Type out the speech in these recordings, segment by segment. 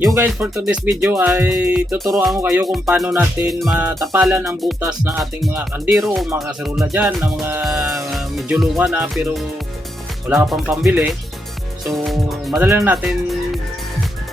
Yo guys, for today's video ay tuturuan ko kayo kung paano natin matapalan ang butas ng ating mga kaldero o mga kaserula dyan na mga medyo luma na pero wala ka pang pambili. So, madali lang natin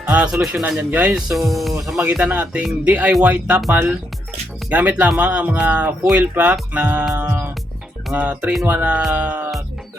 ah, solusyonan yan guys. So, sa magitan ng ating DIY tapal, gamit lamang ang mga foil pack na mga 3-in-1 na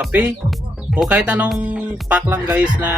kape o kahit anong pack lang guys na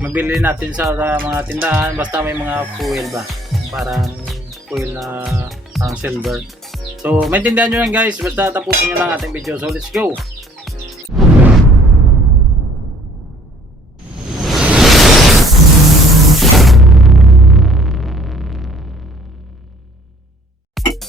mabili natin sa uh, mga tindahan basta may mga fuel ba? Parang fuel na ang silver. So maintindihan nyo lang guys. Basta tapusin nyo lang ating video. So let's go!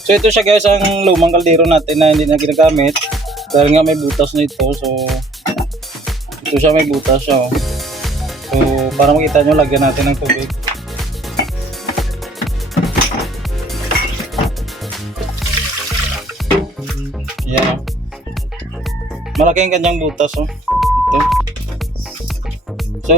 So ito siya guys ang lumang kaldero natin na hindi na ginagamit. Dahil nga may butas na ito so ito siya may butas siya oh. So, para makita nyo, lagyan natin ng tubig. Yan. Malaki ang kanyang butas, oh. Ito. So,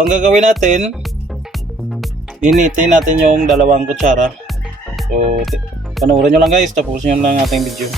ang gagawin natin, initin natin yung dalawang kutsara. So, panoorin nyo lang guys, tapusin nyo lang ating video.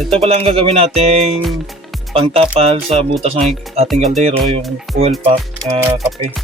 Ito pala ang gagawin nating pangtapal sa butas ng ating kaldero, yung fuel pack na kape.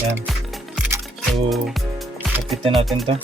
Yan. So, kapitin natin to.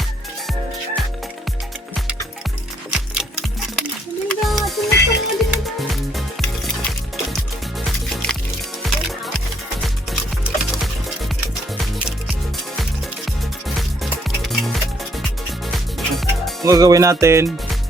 Ang gagawin natin,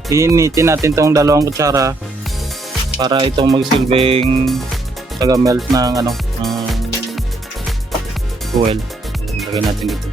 iinitin natin tong dalawang kutsara para itong magsilbing taga-melt ng ano, ng fuel. Lagay natin dito.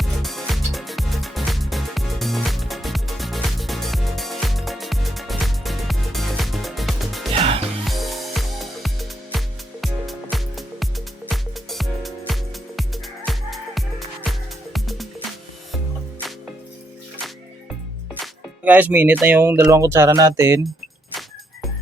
Guys, minute na yung dalawang kutsara natin.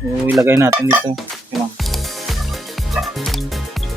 So, ilagay natin dito. Lang.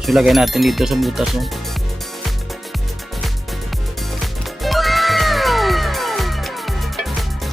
So, ilagay natin dito sa butas. Oh.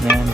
Yan.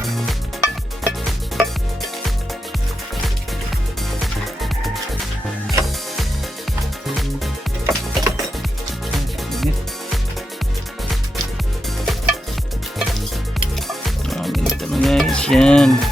Guys. Yan.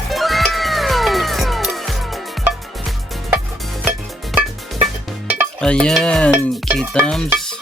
Ayan, kitams.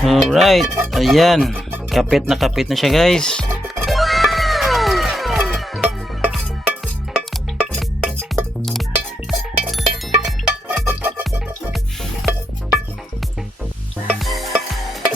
Alright, ayan. Kapit na kapit na siya guys.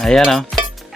Ayan oh.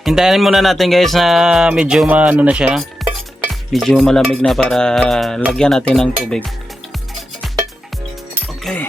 Hintayin muna natin guys na medyo maano na siya. Medyo malamig na para lagyan natin ng tubig. Okay.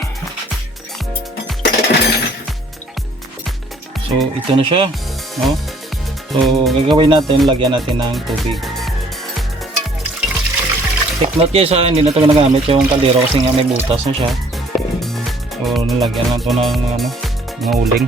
So ito na siya, no? So gagawin natin, lagyan natin ng tubig. Take note guys ha, hindi na ito nagamit yung kaldero kasi nga may butas na siya. So nalagyan na ito ng ano, mga uling.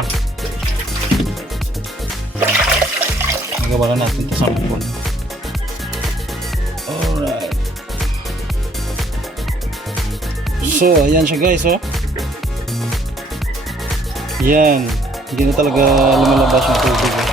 Nagawa na natin ito sa mpon. Alright. So, ayan siya guys, oh. Yan. Hindi na talaga lumalabas yung tubig. Oh.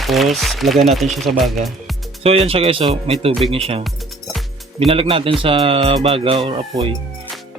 Tapos, lagay natin siya sa baga. So, ayan siya guys, oh. May tubig na siya. Binalik natin sa baga or apoy.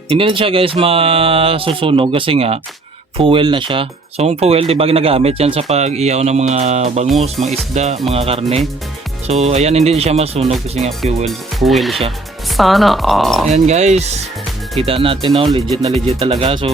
Hindi na siya guys masusunog kasi nga fuel na siya. So, ang fuel, di ba ginagamit yan sa pag-iyaw ng mga bangus, mga isda, mga karne. So, ayan, hindi siya masunog kasi nga fuel, fuel siya. Sana all. Ayan guys, kita natin na legit na legit talaga. So,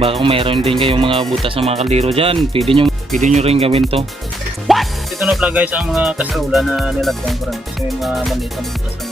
baka kung mayroon din kayong mga butas ng mga kaldero dyan, pwede nyo, pwede nyo rin gawin to. What? Ito na pala guys ang mga kasaula na nilagyan ko rin. Kasi mga maliit na butas lang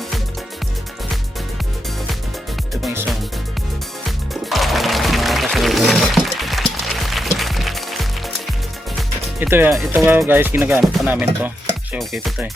ito ito guys ginagamit pa namin to. Kasi okay pa to eh.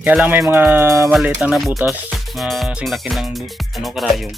Kaya lang may mga maliit na butas na sing laki ng ano karayom.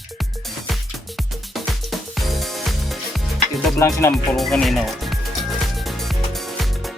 Ito lang sinampuro kanina oh.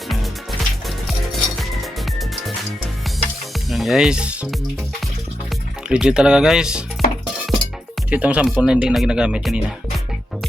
Yan. Yan guys. Legit talaga guys. Itong sample na hindi na ginagamit kanina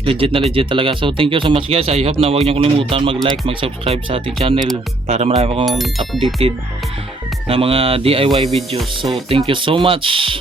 legit na legit talaga. So thank you so much guys. I hope na huwag niyo kalimutan mag like mag subscribe sa ating channel para marami akong updated na mga DIY videos. So thank you so much